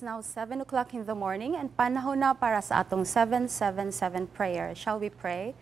It's now 7 o'clock in the morning and panahon na para sa atong 777 prayer. Shall we pray?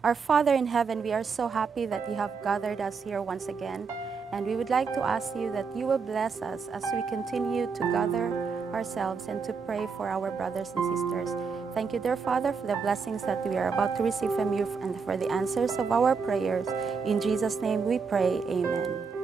Our Father in heaven, we are so happy that you have gathered us here once again. And we would like to ask you that you will bless us as we continue to gather ourselves and to pray for our brothers and sisters. Thank you, dear Father, for the blessings that we are about to receive from you and for the answers of our prayers. In Jesus' name we pray. Amen.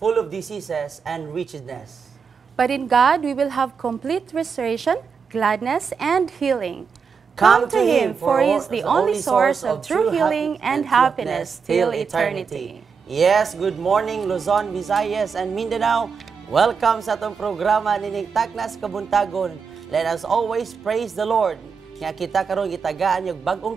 Full of diseases and wretchedness. But in God we will have complete restoration, gladness, and healing. Come to Him, for He is the only source of true healing and happiness till eternity. Yes, good morning Luzon, Visayas, and Mindanao. Welcome sa atong programa nining Taknas Kabuntagon. Let us always praise the Lord. Nga kita karon gitagaan yung bagong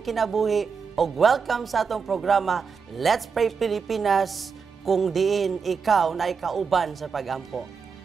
kinabuhi o welcome sa atong programa Let's Pray Pilipinas kung diin ikaw na ikauban sa pagampo.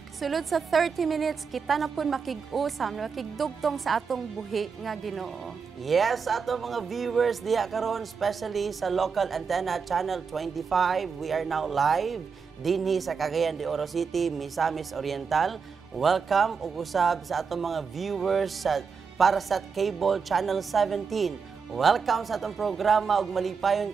Sulod sa 30 minutes, kita na po makig-usam, makigdugtong sa atong buhi nga ginoo. Yes, ato mga viewers diha karon especially sa local antenna channel 25. We are now live dinhi sa Cagayan de Oro City, Misamis Oriental. Welcome ug usab sa atong mga viewers sa para sa cable channel 17. Welcome sa atong programa ug malipayon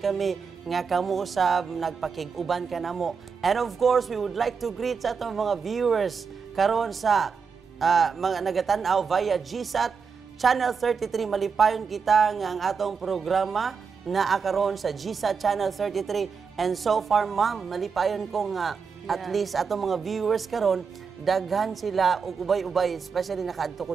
kami nga kamo usab nagpakig-uban ka namo. And of course, we would like to greet sa atong mga viewers karon sa ah, mga nagatan-aw via GSAT Channel 33 malipayon kita nga ang atong programa na akaron sa GSAT Channel 33 and so far ma'am malipayon ko nga at Yeah. least atong mga viewers karon daghan sila ug ubay-ubay especially nakaadto ko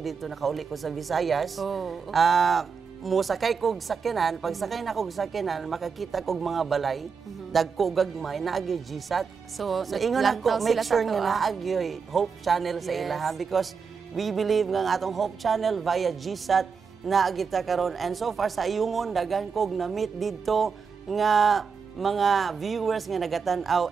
dito nakauli ko sa Visayas. Oh, okay. Ah, musakay kog sakyanan, pag sakay na kog sakyanan, makakita kog mga balay, dagko gagmay naagi GSAT. So, So ingon ako, make sa sure nga ah. naagyoy Hope Channel sa Yes. ilaha because we believe nga ang atong Hope Channel via GSAT naagita karon and so far sa iyungon daghan kog na meet didto nga mga viewers nga nagatan-aw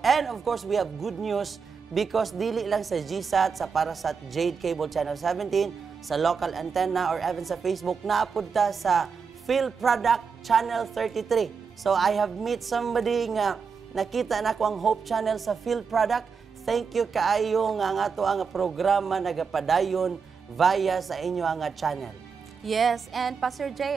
and of course we have good news because dili lang sa GSAT sa Parasat Jade Cable Channel 17 sa local antenna or even sa Facebook naapod ta sa Phil Product Channel 33 so I have meet somebody nga nakita na ko ang Hope Channel sa Phil Product Thank you kaayo nga ang ato ang programa nagapadayon via sa inyo ang channel. Yes, and Pastor Jay,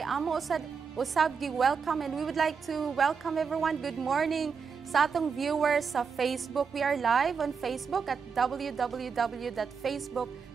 amo usad usab gi welcome and we would like to welcome everyone. Good morning sa atong viewers sa Facebook. We are live on Facebook at www.facebook.com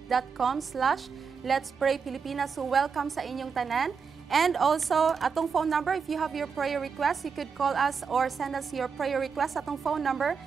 slash Let's Pray Pilipinas. So welcome sa inyong tanan. And also, atong phone number, if you have your prayer request, you could call us or send us your prayer request. Atong phone number,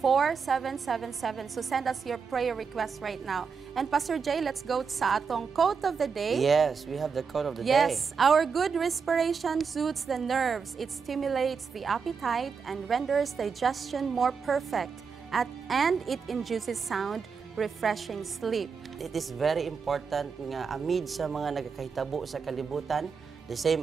0916-557-4777. So send us your prayer request right now. And Pastor Jay, let's go sa atong quote of the day. Yes, we have the code of the Yes, our good respiration soothes the nerves. It stimulates the appetite and renders digestion more perfect. At, and it induces sound, refreshing sleep. It is very important nga amid sa mga nagakahitabo sa kalibutan, the same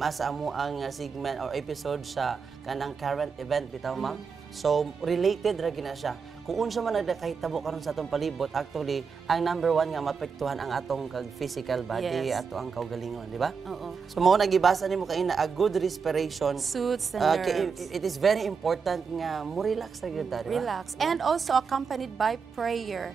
as amo ang uh, segment or episode sa kanang current event bitaw ma'am. So related ra gina siya. Kung unsa man nagakahitabo karon sa atong palibot, actually ang number one nga mapektuhan ang atong kag physical body, Yes. ato ang kaugalingon, di ba? Oo. So mao nagibasa nimo kay na a good respiration Soothes the uh, nerves. it is very important nga mo relax ra gyud di ba? Relax. And also accompanied by prayer.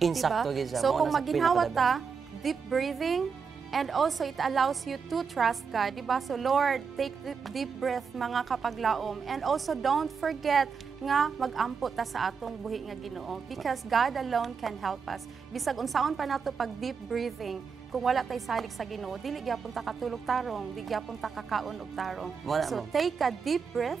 Insakto Diba? gyud. So kung na maginhawa ta, deep breathing, and also it allows you to trust God, di ba? So Lord, take the deep breath mga kapaglaom. And also don't forget nga magampo ta sa atong buhi nga Ginoo because God alone can help us. Bisag unsaon pa nato pag deep breathing, kung wala tay salig sa Ginoo, dili gyapon ta katulog tarong, dili gyapon ta kakaon og tarong. Wala So mo. take a deep breath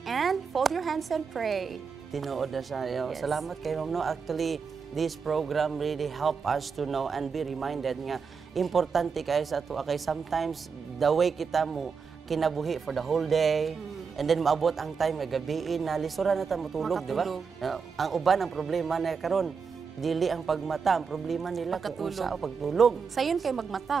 and fold your hands and pray. tinuod na siya. Yes. Salamat kay Ma'am no. Actually, this program really help us to know and be reminded nga importante kayo sa ato kay sometimes the way kita mo kinabuhi for the whole day and then maabot ang time nga gabiin na lisura na ta matulog, di ba? Uh, ang uban ang problema na karon dili ang pagmata. Ang problema nila kung unsa o pagtulog. Sayon kay magmata,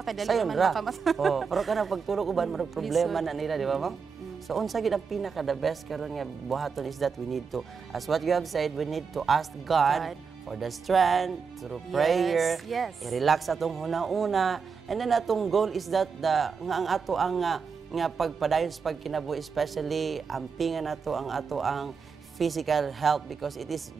kay dali ra. makamata. oh, pero kanang pagtulog uban marag problema na nila, di ba, ma'am? Mm. So unsa gid ang pinaka the best karon nga buhaton is that we need to as what you have said, we need to ask God, God. For the strength through prayer. yes. I-relax atong huna-una. And then atong goal is that the nga ang ato ang nga, nga pagpadayon sa pagkinabuhi especially ampingan nato ang ato ang physical health because it is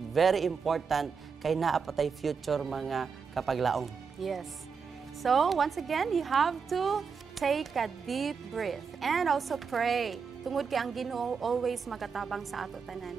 very important kay naa pa tay future mga kapaglaong. Yes. So, once again, you have to take a deep breath and also pray. Tungod kay ang Ginoo always magatabang sa ato tanan.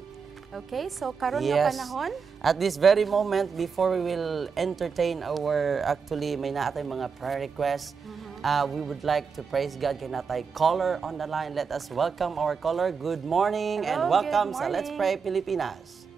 Okay? So, karon nga panahon, At this very moment, before we will entertain our, actually, may naatay mga prayer requests, Mm-hmm. uh, we would like to praise God kay natay caller on the line. Let us welcome our caller. Good morning and Hello, welcome good sa Let's morning. Pray Pilipinas.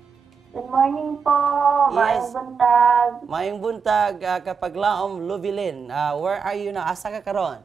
Good morning po. Yes. Maayong buntag. Mayong buntag uh, kapaglaom Lubilin. Uh, where are you na? Asa ka karon?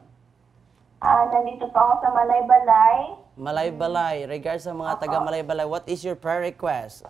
Ah, nandito po ako sa Malay-Balay. Malay-balay. Regards sa mga taga Malay-balay, what is your prayer request?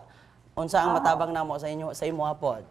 Unsa ang matabang namo sa inyo sa imo apod?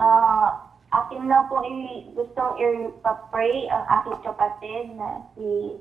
Ah, akin lang po i gustong i-pray ang aking kapatid na si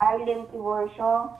Arlene Tiborsio.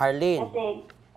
Arlene. Kasi,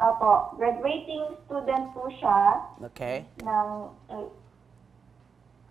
opo, graduating student po siya Okay. ng eh,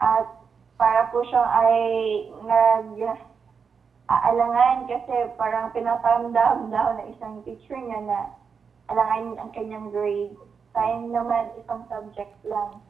at para po siyang ay nag aalangan kasi parang pinaparamdam daw na isang teacher niya na alangan ang kanyang grade. Sayang naman isang subject lang.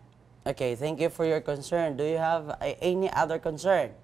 Okay, thank you for your concern. Do you have uh, any other concern?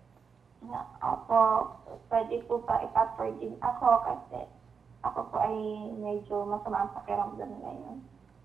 Na, ako, pwede po pa ipa-pray din ako kasi ako po ay medyo masama ang pakiramdam ngayon.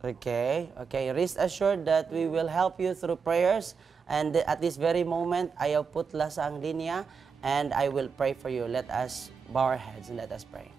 Okay, okay. Rest assured that we will help you through prayers. And at this very moment, ayaw putla sa ang linya and I will pray for you. Let us bow our heads and let us pray.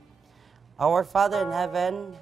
Our Father in heaven,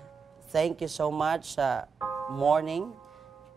thank you so much sa morning,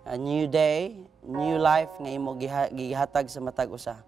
a new day, new life nga imo giha- gihatag sa matag usa.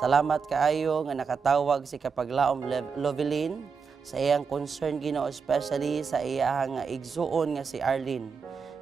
Salamat kaayo nga nakatawag si kapaglaom Lovelin sa iyang concern Ginoo especially sa iyang igsuon nga si Arlene.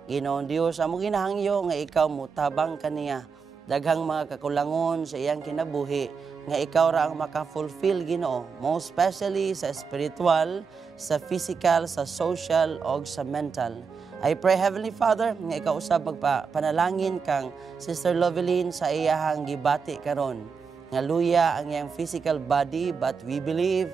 Ginoong Dios, amo ginahangyo nga ikaw mo tabang kaniya daghang mga kakulangon sa iyang kinabuhi nga ikaw ra ang maka-fulfill Ginoo. Most especially sa spiritual sa physical sa social o sa mental. I pray Heavenly Father nga ikaw usab magpanalangin kang Sister Lovelyn sa iyahang gibati karon. Nga luya ang iyang physical body but we believe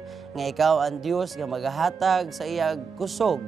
nga ikaw ang Dios nga magahatag sa iyang kusog.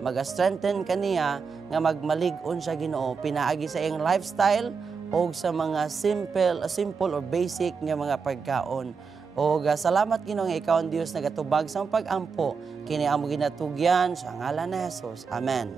Maga-strengthen kaniya nga magmalig-on sa Ginoo. Pinaagi sa iyang lifestyle o sa mga simple simple or basic nga mga pagkaon. O salamat Ginoo nga ikaw ang Dios nagatubag sa pag-ampo. Kini amo ginatugyan sa ngalan ni Jesus. Amen.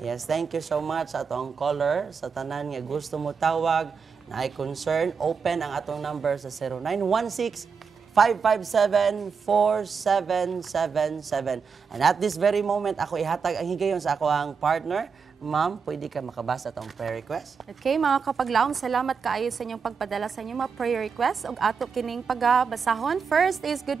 Yes, thank you so much sa atong caller. Sa tanan nga gusto mo tawag na ay concern open ang atong number sa 0916 557-4777. And at this very moment, ako ihatag ang higayon sa ako ang partner. Ma'am, pwede ka makabasa itong prayer request? Okay, mga kapaglaom, salamat kaayo sa inyong pagpadala sa inyong mga prayer requests ug ato kining pagabasahon. First is good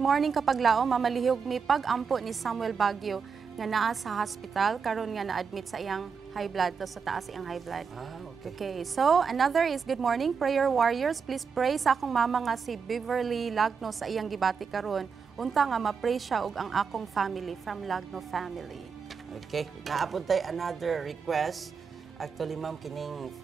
morning kapaglaom, mamalihog mi pag-ampo ni Samuel Baguio nga naa sa hospital karon nga na-admit sa iyang high blood to sa taas iyang high blood. Ah, okay. Okay, so another is good morning prayer warriors. Please pray sa akong mama nga si Beverly Lagno sa iyang gibati karon. Unta nga ma-pray siya ug ang akong family from Lagno family. Okay. Naapod tayo another request. Actually, ma'am, kining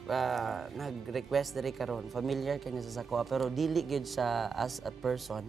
ah, nag-request diri karon. Familiar kanya sa sako, pero dili gyud sa as a person.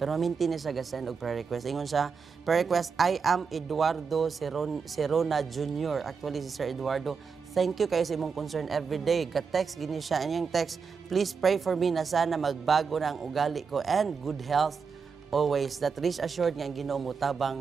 Pero maminti ni sa gasend og prayer request. Ingon siya, prayer request, I am Eduardo Seron, Serona Jr. Actually, si Sir Eduardo, thank you kayo sa imong concern every day. Ka-text gini siya. Anyang text, please pray for me na sana magbago na ang ugali ko and good health always. That rest assured nga ang Ginoo mo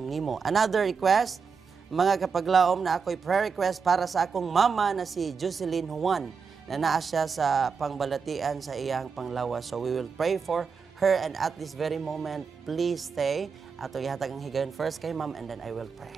nimo. Another request, mga kapaglaom na ako'y prayer request para sa akong mama na si Jocelyn Juan na naa siya sa pangbalatian sa iyang panglawas. So we will pray for her and at this very moment, please stay. Ato ihatag ang higayon first kay ma'am and then I will pray.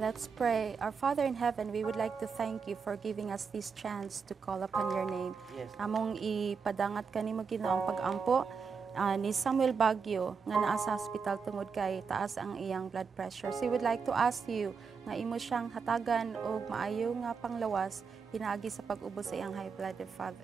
Let's pray. Our Father in heaven, we would like to thank you for giving us this chance to call upon your name. Yes. Among ipadangat kanimo Ginoo ang pag-ampo ah, ni Samuel Baguio nga naa sa hospital tungod kay taas ang iyang blood pressure. So we would like to ask you nga imo siyang hatagan og maayo nga panglawas pinaagi sa pag-ubos sa iyang high blood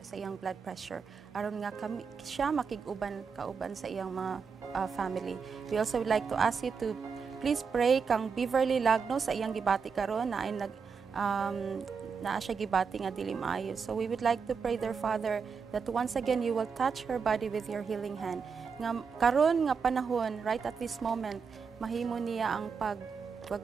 sa iyang blood pressure aron nga kami, siya makig-uban kauban sa iyang mga ah, family. We also would like to ask you to please pray kang Beverly Lagno sa iyang gibati karon na ay nag um, naa siya gibati nga dili maayo. So we would like to pray their Father that once again you will touch her body with your healing hand. Nga karon nga panahon right at this moment mahimo niya ang pag, pag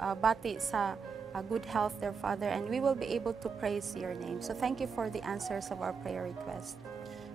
ah, bati sa ah, good health their Father and we will be able to praise your name. So thank you for the answers of our prayer request.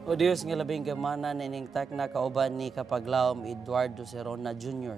O Dios nga labing gamana nining tak na kauban ni kapaglawom Eduardo Serona Jr.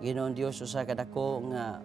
Ginoon Dios usa kadako nga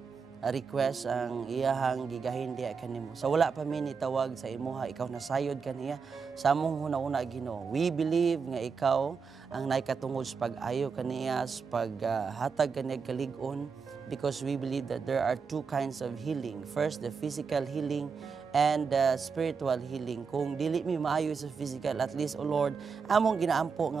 request ang iyahang gigahin diha kanimo. Sa wala pa mi nitawag sa imuha ikaw nasayod kaniya sa among hunahuna Ginoo. We believe nga ikaw ang naikatungod sa pag-ayo kaniya sa paghatag kaniya kalig-on because we believe that there are two kinds of healing. First, the physical healing and the spiritual healing. Kung dili mi maayo sa physical, at least, O Lord, among ginaampo nga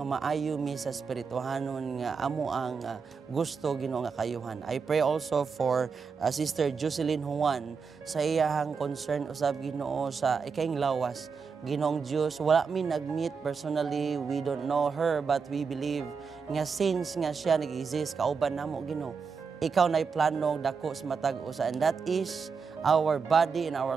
maayo mi sa spirituhanon nga amo ang uh, gusto Ginoo nga kayuhan. I pray also for uh, Sister Jocelyn Juan sa iyahang concern usab Ginoo sa ikaing lawas. Ginoong Diyos, wala mi nag-meet personally, we don't know her, but we believe nga since nga siya nag-exist, kauban namo Ginoo ikaw na plano dako sa matag usa and that is our body and our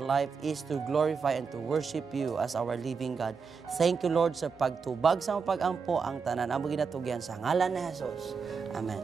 life is to glorify and to worship you as our living God. Thank you Lord sa pagtubag sa pagampo ang tanan amo ginatugyan sa ngalan ni Jesus. Amen.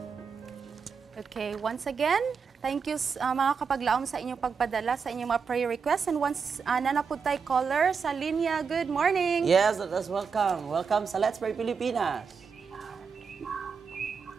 Okay, once again, thank you uh, mga kapaglaom sa inyong pagpadala sa inyong mga prayer requests. And once uh, nanapod tayo caller sa linya, good morning. Yes, let us welcome. Welcome sa Let's Pray Pilipinas.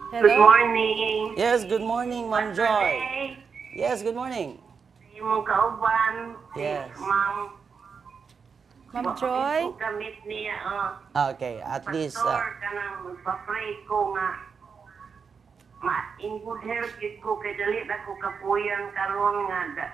Hello. Good morning. Yes, good morning, Ma'am Joy. Yes, good morning. imong kauban. si Yes. Ma'am. Ma'am Joy. Kamit niya, oh. Okay, at least Pastor, uh, kanang magpa-pray ko nga. Ma, in good health ko kay dali na ko kapuyan karon nga da,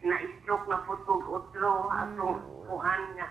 na stroke na putog utro atong kuan nga.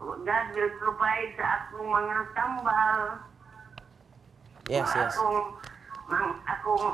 God will provide sa akong mga tambal. Yes, yes. Akong, mang, akong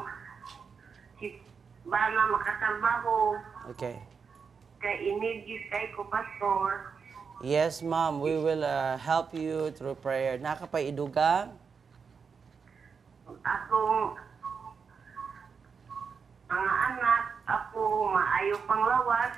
si bana makatrabaho Okay. kay inigit kay ko pastor. Yes, ma'am, we will uh, help you through prayer. Nakapay iduga? Akong mga anak, ako maayo panglawas.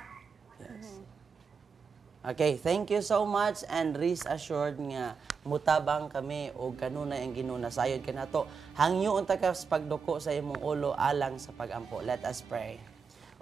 Okay, thank you so much and rest assured nga mutabang kami o kanunay ang ginuna sayod ka nato. Hangyo unta ka pagduko sa imong ulo alang sa pagampo. Let us pray.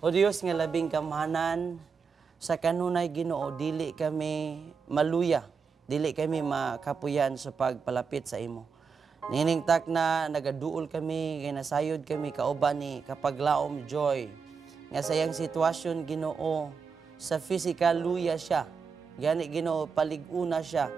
O Dios nga labing kamahanan sa kanunay Ginoo dili kami maluya. Dili kami makapuyan sa pagpalapit sa imo. Niningtak na nagaduol kami, kay nasayod kami kauban ni kapaglaom joy. Nga sayang sitwasyon Ginoo sa physical luya siya. Gani Ginoo paliguna siya.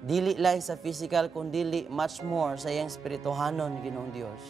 Dili lang sa physical kundi much more sa iyang spirituhanon Ginoong Dios.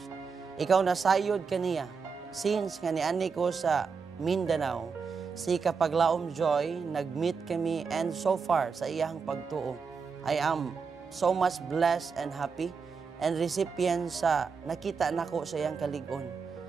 Ikaw nasayod kaniya since nga niani ko sa Mindanao si Kapaglaom Joy nagmeet kami and so far sa iyang pagtuo. I am so much blessed and happy and recipient sa nakita nako sa iyang kaligon.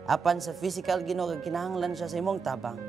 Apan sa physical Ginoo kinahanglan siya sa imong tabang.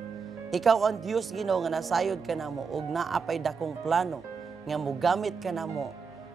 Ikaw ang Dios Ginoo nga nasayod ka namo ug naapay dakong plano nga mogamit ka namo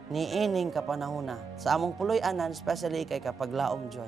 niining kapanahona sa among puloy-anan especially kay kapaglaom joy.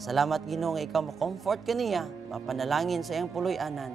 Salamat Ginoo nga ikaw mo-comfort kaniya, mapanalangin sa iyang puloy-anan.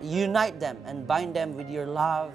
Unite them and bind them with your love,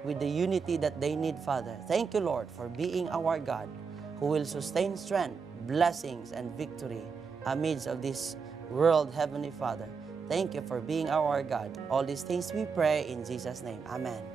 with the unity that they need, Father. Thank you, Lord, for being our God who will sustain strength, blessings, and victory amidst of this world, Heavenly Father. Thank you for being our God. All these things we pray in Jesus' name. Amen.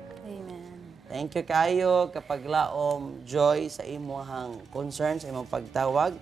Thank you kayo kapag laom joy sa imong concern sa imong pagtawag.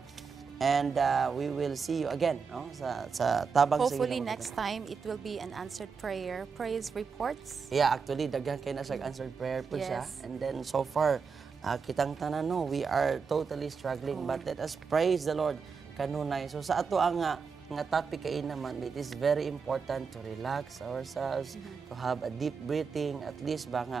And uh, we will see you again no? sa, sa tabang sa Hopefully next time it will be an answered prayer, praise reports. Yeah, actually, daghan kayo na siya answered prayer po siya. Yes. And then so far, uh, kitang tanan no, we are totally struggling. But let us praise the Lord kanunay. So sa ato ang nga, nga topic kay naman, it is very important to relax ourselves, to have a deep breathing, at least ba nga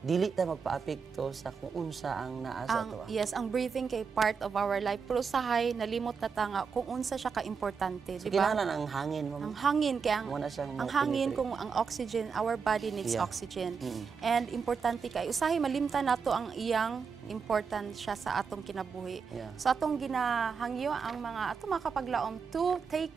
dili ta magpaapekto sa kung unsa ang naa sa ang, to. ah. yes, ang breathing kay part of our life. Pero usahay, nalimot na ta nga kung unsa siya ka-importante, So, di ba? ang hangin mo. Ang hangin kaya ang, ang hangin kung ang oxygen, our body needs Yeah. oxygen. Mm. And importante kay usahay malimtan nato ang iyang important siya sa atong kinabuhi. Yeah. So atong ginahangyo ang mga ato mga kapaglaom to take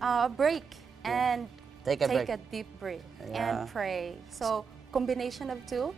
a break and Take a break. deep breath Yeah. and pray. So combination of two,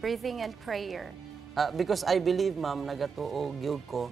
breathing and prayer. Ah, because I believe, ma'am, nagatuo gyud ko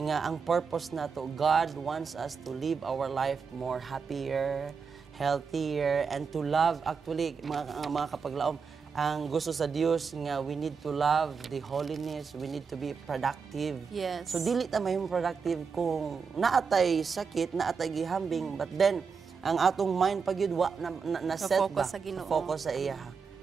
nga ang purpose na to, God wants us to live our life more happier, healthier, and to love actually mga ang mga kapaglaom ang gusto sa Dios nga we need to love the holiness, we need to be productive. Yes. So dili ta may productive kung naatay sakit, naatay gihambing, but then ang atong mind pag yun, wa na, na, na set ba? sa Ginoo. Focus sa iya.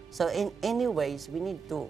So in anyways, we need to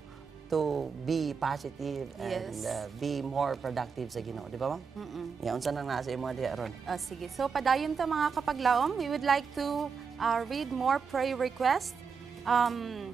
to be positive and Yes. uh, be more productive sa Ginoo, di ba ma'am? Mm-mm. Yeah, unsa nang naa sa imo diha ron? Ah, sige. So, padayon ta mga kapaglaom. We would like to uh, read more prayer requests. Um,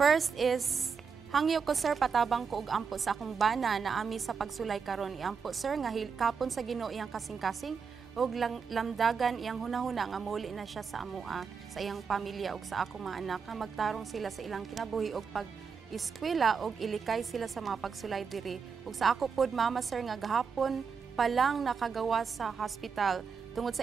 first is, hangyo ko sir, patabang ko og ampo sa akong bana na ami sa pagsulay karon Iampo sir, nga kapon sa ginoo iyang kasing-kasing, lang, lamdagan iyang hunahuna nga muli na siya sa amua, sa iyang pamilya ug sa akong mga anak, nga magtarong sila sa ilang kinabuhi og pag eskwela og ilikay sila sa mga pagsulay diri. Ug sa ako pod mama sir nga gahapon pa lang nakagawa sa hospital tungod sa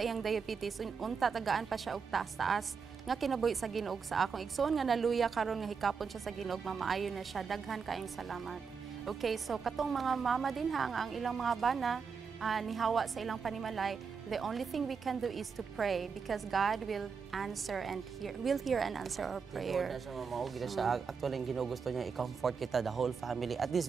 iyang diabetes Un- unta tagaan pa siya og taas-taas nga kinabuhi sa Ginoo ug sa akong igsoon nga naluya karon nga hikapon siya sa Ginoo ug mamaayo na siya daghan kaayong salamat. Okay, so katong mga mama din ha ang ilang mga bana ah, nihawa sa ilang panimalay, the only thing we can do is to pray because God will answer and hear will hear and answer our prayer. na siya mamaog na siya. Actually, ang Ginoo gusto niya i-comfort kita, the whole family. At this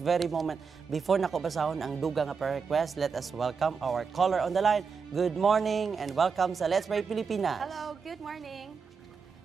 very moment, before nako basahon ang duga nga prayer request, let us welcome our caller on the line. Good morning and welcome sa Let's Pray Pilipinas. Hello, good morning.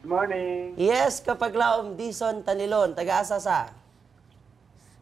Morning. Yes, kapag laom, Dison Tanilon, taga-asa sa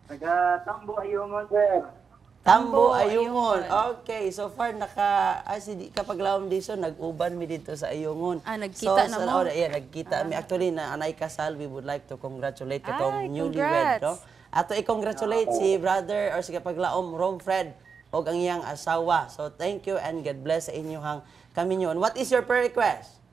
Taga Tambo Ayungon, sir. Tambo, Ayungon. Okay, so far naka ah, si kapag laom Dison nag-uban mi dito sa Ayungon. Ah, nagkita so, na mo? oh, yeah, nagkita mi actually na anay kasal, we would like to congratulate katong newlywed, no? Ato i-congratulate si brother or si kapag laom Romfred og ang iyang asawa. So thank you and God bless sa inyong kaminyon. What is your prayer request?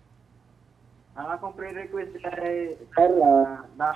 Ang akong pre-request ay, sir, uh, na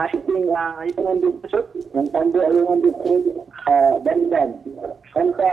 kay Asiting ang ayungan dito, ng Tambo Ayungan dito, sa Bandan. Kanta,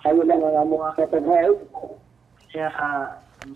kayo lang ang mga kataghay. Kaya,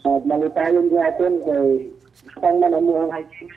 uh, malitayon natin kay isang man ang mga hiking.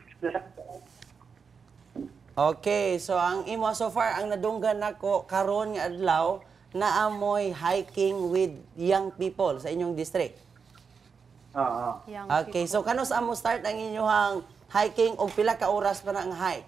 Okay, so ang imo so far ang nadunggan nako karon nga adlaw na amoy hiking with young people sa inyong district. Oo. Young Okay, so kano sa amo start ang inyong hiking og pila ka oras pa na ang hike?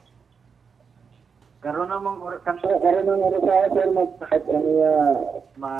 Karoon namang oras, karoon namang oras sa sir, magkakit ang uh, ma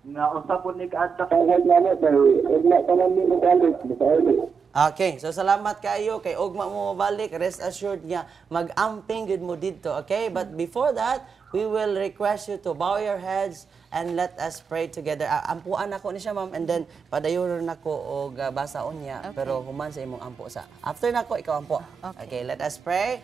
nga unsa po ni kaad sa kahit namo kay ugma pa man ni magalit magalit Okay, so salamat kayo kay ugma mo balik. Rest assured nga mag-amping gud mo dito, okay? But before that, we will request you to bow your heads and let us pray together. Ah, ampuan ako ni siya, ma'am, and then padayon nako og uh, basaon niya, Okay. pero human sa imong ampo sa. After nako ikaw ampo. Okay. okay, let us pray.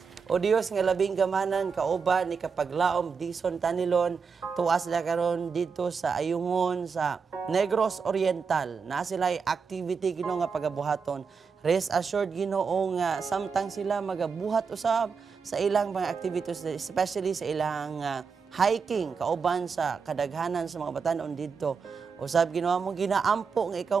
O Dios nga labing gamanan kauban ni kapaglaom dison tanilon tuas la karon dito sa Ayungon sa Negros Oriental. Na sila activity Ginoo nga pagabuhaton. Rest assured Ginoo nga samtang sila magabuhat usab sa ilang mga activities especially sa ilang ah, hiking kauban sa kadaghanan sa mga batanon dito. Usab Ginoo mo ginaampo nga ikaw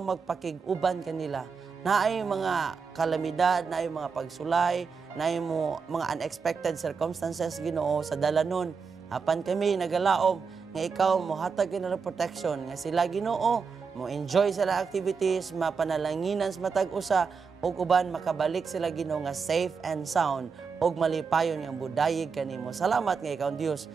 magpakig-uban kanila. Naay mga kalamidad, naay mga pagsulay, naay mo mga unexpected circumstances Ginoo sa dalanon. Apan kami nagalaom nga ikaw mohatag ng protection nga sila Ginoo mo enjoy sila activities, mapanalanginan sa matag usa ug uban makabalik sila Ginoo nga safe and sound ug malipayon nga budayig kanimo. Salamat nga ikaw Dios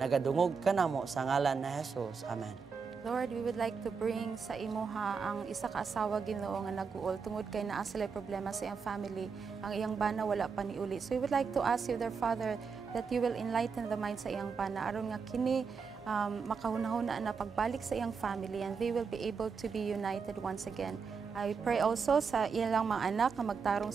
nagadungog ka namo sa ngalan na Jesus. Amen. Lord, we would like to bring sa imuha ang isa ka asawa Ginoo nga naguol tungod kay naa sila problema sa iyang family. Ang iyang bana wala pa ni uli. So we would like to ask you, their Father, that you will enlighten the mind sa iyang bana aron nga kini um, makahunahuna na pagbalik sa iyang family and they will be able to be united once again. I pray also sa ilang mga anak na magtarong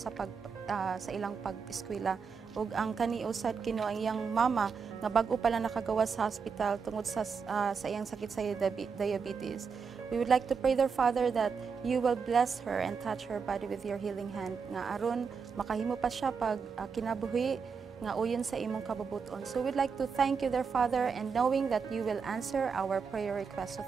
sa pag ah, sa ilang pag-eskwela ug ang kani usad kino ang iyang mama nga bag-o pa lang nakagawa sa hospital tungod sa ah, sa iyang sakit sa diabe- diabetes. We would like to pray, dear Father, that you will bless her and touch her body with your healing hand. Nga aron makahimo pa siya pag ah, kinabuhi nga uyon sa imong kabubuton. So we'd like to thank you, dear Father, and knowing that you will answer our prayer request. So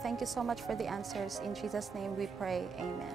thank you so much for the answers. In Jesus' name we pray. Amen.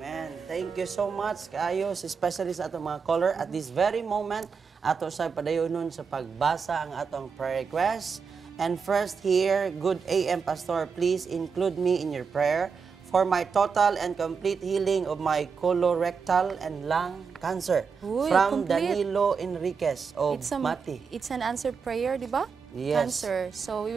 Amen. Thank you so much kayo, especially sa atong mga caller. At this very moment, ato sa padayonon sa pagbasa ang atong prayer request. And first here, good AM Pastor, please include me in your prayer for my total and complete healing of my colorectal and lung cancer Uy, from complete. Danilo Enriquez of It's, a, Mati. it's an answered prayer, di ba? Yes. Cancer. So we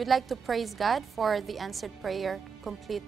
would like to praise God for the answered prayer complete.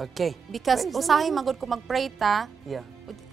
Okay. Because Praise usahay magud ko mag-pray ta, Yeah.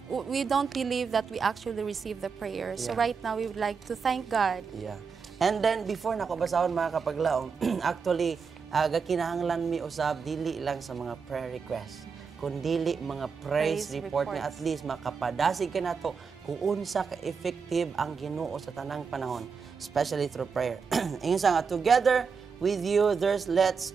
We don't believe that we actually receive the prayer. So Yeah. right now we would like to thank God. Yeah. And then before nako basahon mga kapaglaom, actually aga kinahanglan mi usab dili lang sa mga prayer request kundili mga praise, Praise report nga at reports. least makapadasig ka nato kung unsa ka effective ang Ginoo sa tanang panahon especially through prayer. Ingon sa nga together with you there's let's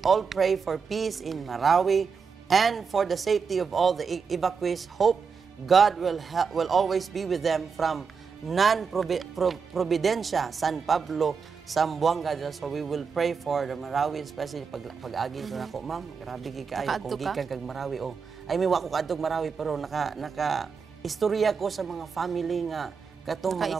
all pray for peace in Marawi and for the safety of all the e- evacuees hope God will will always be with them from non-providencia, San Pablo, Sambuanga. So we will pray for the Marawi, especially pag pag-agi mm nako, ma'am. Grabe gi kaayo kung ka? gikan kag Marawi. Oh. I mean, wa ko kaadtog Marawi pero naka naka istorya ko sa mga family nga katong mga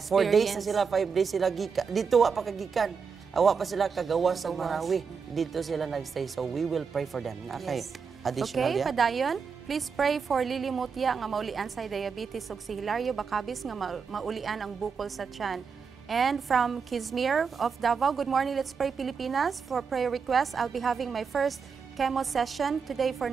4 days na sila, 5 days sila gikan. Dito wa pa kagikan. Awa pa sila kagawa sa Marawi. Dito sila nagstay. So we will pray for them. Na kay Yes. additional Okay, yeah? padayon. Please pray for Lily Mutia nga maulian sa diabetes ug si Hilario Bacabis nga ma- maulian ang bukol sa tiyan. And from Kizmir of Davao, good morning, let's pray Pilipinas. For prayer request, I'll be having my first chemo session today for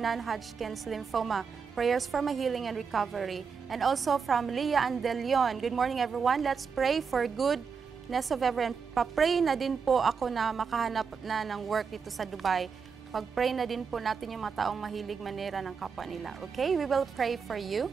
non-Hodgkin's lymphoma. Prayers for my healing and recovery. And also from Leah and De Leon, good morning everyone. Let's pray for goodness of everyone. Pa-pray na din po ako na makahanap na ng work dito sa Dubai. Pag-pray na din po natin yung mga taong mahilig manera ng kapwa nila. Okay? We will pray for you.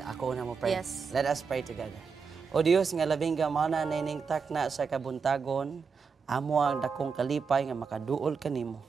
Ako na mo pray. Yes. Let us pray together. O Dios nga labing gamana na iningtak sa kabuntagon, amo ang dakong kalipay nga makaduol kanimo.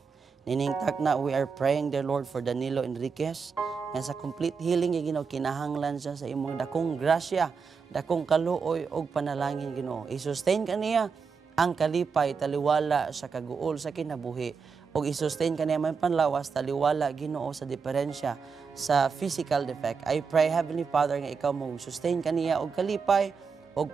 Niningtak na we are praying dear Lord for Danilo Enriquez nga sa complete healing nga Ginoo kinahanglan siya sa imong dakong grasya, dakong kaluoy og panalangin Ginoo. I-sustain kaniya ang kalipay taliwala sa kaguol sa kinabuhi ug i-sustain kaniya may panlawas taliwala Ginoo sa diferensya sa physical defect. I pray Heavenly Father nga ikaw mo sustain kaniya og kalipay og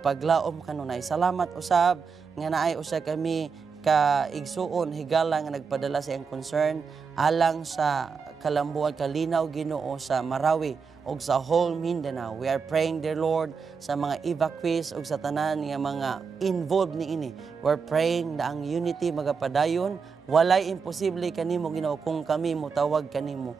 paglaom kanunay. Salamat usab nga naay usa kami ka igsuon higala nga nagpadala sa iyang concern alang sa kalambuan kalinaw Ginoo sa Marawi ug sa whole Mindanao. We are praying dear Lord sa mga evacuees ug sa tanan nga mga involved ni ini. We're praying na ang unity magapadayon walay imposible kanimo Ginoo kung kami mutawag kanimo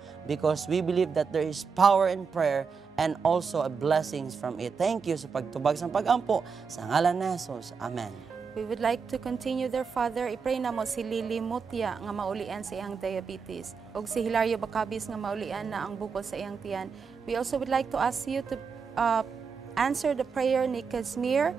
because we believe that there is power in prayer and also a blessings from it. Thank you sa pagtubag sa pagampo sa ngalan ni Jesus. Amen. We would like to continue their father. I-pray na mo si Lily Mutia nga maulian sa iyang diabetes. O si Hilario Bacabis nga maulian na ang bukol sa iyang tiyan. We also would like to ask you to uh, answer the prayer ni Kazmir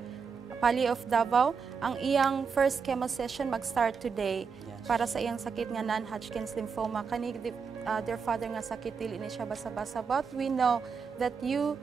Pali of Davao. Ang iyang first chemo session mag-start today Yes. para sa iyang sakit nga non-Hodgkin's lymphoma. Kani, uh, dear father nga sakit dili ni siya basa-basa. But we know that you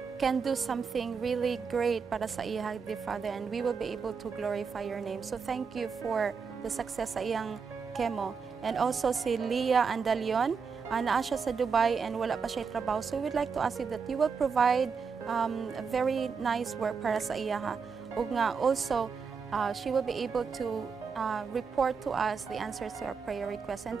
can do something really great para sa iya, dear Father, and we will be able to glorify your name. So thank you for the success sa iyang chemo. And also si Leah Andalion, uh, naa siya sa Dubai and wala pa siya trabaho. So we would like to ask you that you will provide um, a very nice work para sa iya ha. Ug nga also, uh, she will be able to uh, report to us the answers to our prayer requests, and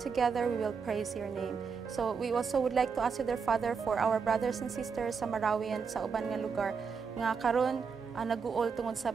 together we will praise your name. So we also would like to ask you, dear Father, for our brothers and sisters sa Marawi and sa uban nga lugar nga karon uh, naguol tungod sa.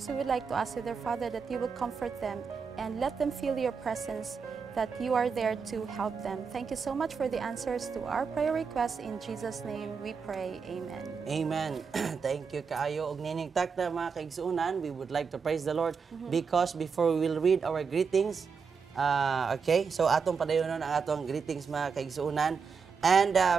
So we would like to ask you, dear Father, that you will comfort them and let them feel your presence, that you are there to help them. Thank you so much for the answers to our prayer requests. In Jesus' name we pray. Amen. Amen. Thank you kaayo og niningtak na mga kaigsuunan. We would like to praise the Lord because before we will read our greetings, uh, okay, so atong padayonon ang atong greetings mga kaigsuunan. And uh,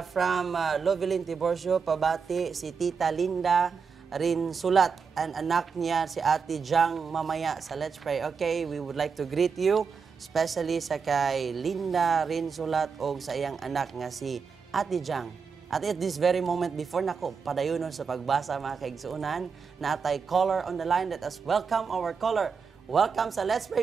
from uh, Lovelin Tiborcio, pabati si Tita Linda rin sulat ang anak niya si Ate Jang mamaya sa Let's Pray. Okay, we would like to greet you, especially sa kay Linda rin sulat o sa iyang anak nga si Ate Jang. At at this very moment, before nako padayonon sa pagbasa mga kaigsuunan, na atay caller on the line. Let us welcome our caller. Welcome sa Let's Pray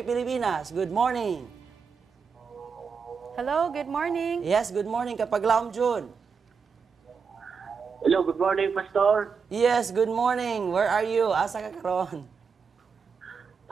Pilipinas. Good morning. Hello, good morning. Yes, good morning kapag Laom June. Hello, good morning, Pastor. Yes, good morning. Where are you? Asa ka karon?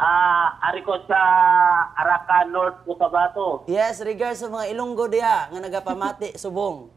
Ah, ari ko sa Araca North, Cotabato. Yes, regards sa mga Ilonggo diha nga nagapamati subong.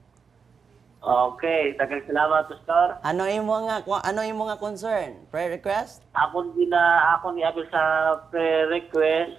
Okay, tagang salamat, Pastor. Ano imo nga ano imo nga concern? Prayer request? Ako din na ako ni Abel sa pre-request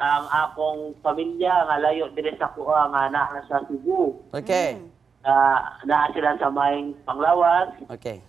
ang akong pamilya nga layo dire sa kuha nga naa sa Cebu. Okay. Uh, naa sila sa may Panglawas. Okay.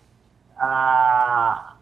Ah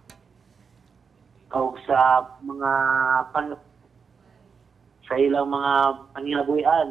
o sa mga pang sa ilang mga panginabuhian.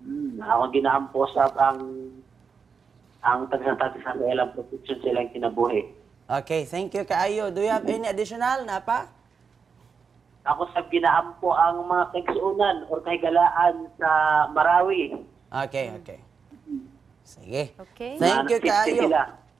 Hmm, ako ginaampo sa ang ang tagsatati sa ilang protection sa ilang kinabuhi. Okay, thank you kaayo. Do you have any additional na pa? Ako sa ginaampo ang mga kaigsuunan o kahigalaan sa Marawi. Okay, okay. Sige. Okay. Thank you kaayo.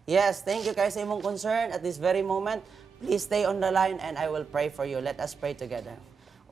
Yes, thank you kayo sa imong concern at this very moment. Please stay on the line and I will pray for you. Let us pray together.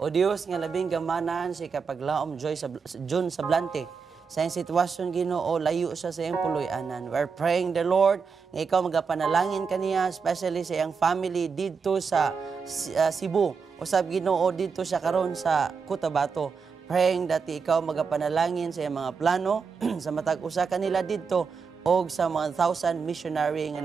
O Dios, nga labing gamanan si kapag laom joy sa June sa Blante. Sa iyang sitwasyon Ginoo layo siya sa iyang puloy-anan. We're praying the Lord nga ikaw magapanalangin kaniya especially sa iyang family didto sa uh, Cebu. Usab Ginoo didto siya karon sa Cotabato. Praying that ikaw magapanalangin sa mga plano sa matag usa kanila didto og sa mga thousand missionary nga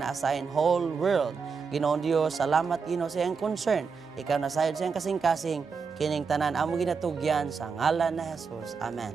na-assign whole world. Ginoon Dios, salamat Ginoo sa iyang concern. Ikaw na sayod sa iyang kasing-kasing kining tanan amo ginatugyan sa ngalan na Jesus. Amen.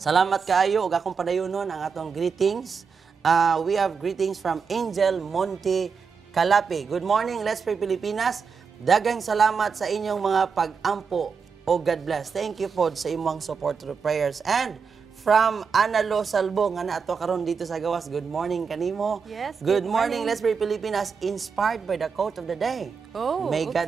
Salamat kaayo ug akong padayonon ang atong greetings. Uh, we have greetings from Angel Monte Calape. Good morning, Let's Pray Pilipinas. Dagang salamat sa inyong mga pag-ampo o God bless. Thank you po sa imong support through prayers. And from Analo Salbo nga na ato karon dito sa gawas. Good morning kanimo. Yes, Good good morning. morning. Let's pray Pilipinas inspired by the quote of the day. Oh, May God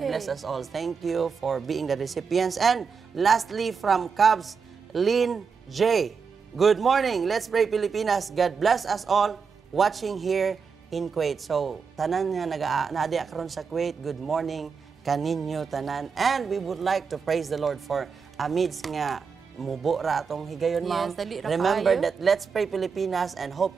okay. bless us all. Thank you for being the recipients. And lastly from Cubs, Lynn J. Good morning. Let's pray Pilipinas. God bless us all watching here in Kuwait. So, tanan nga naga naadi karon sa Kuwait. Good morning kaninyo tanan. And we would like to praise the Lord for amidst nga mubo ra atong higayon Yes, ma'am. ra Remember that Let's Pray Pilipinas and Hope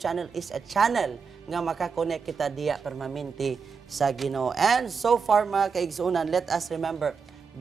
Channel is a channel nga makakonect kita diya permanente sa Ginoo. And so far mga kaigsuunan, let us remember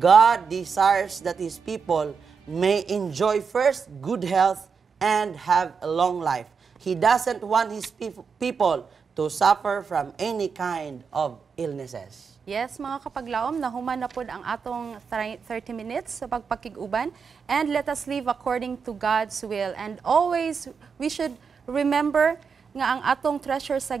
God desires that His people may enjoy first good health and have a long life. He doesn't want His peop- people to suffer from any kind of illnesses. Yes, mga kapaglaom, nahuman na po ang atong 30 minutes sa pagpakiguban. And let us live according to God's will. And always, we should remember nga ang atong treasure sa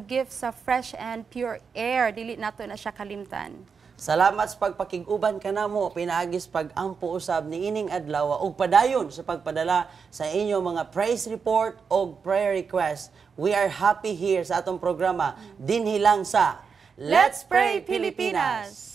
gift sa fresh and pure air. Dili nato na siya kalimtan. Salamat sa pagpakiguban kanamo pinaagis pag-ampo usab ni ining adlaw ug padayon sa pagpadala sa inyo mga praise report o prayer request. We are happy here sa atong programa dinhi lang sa Let's Pray Pilipinas!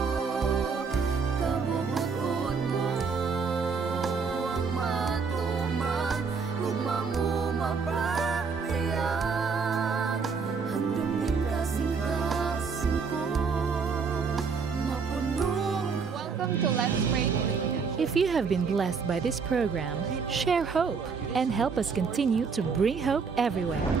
Have been blessed by this program, share hope and help us continue to bring hope everywhere.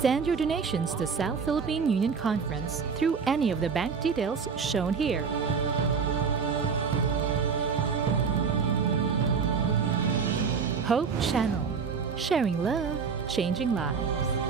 Send your donations to South Philippine Union Conference through any of the bank details shown here. Hope Channel, sharing love, changing lives.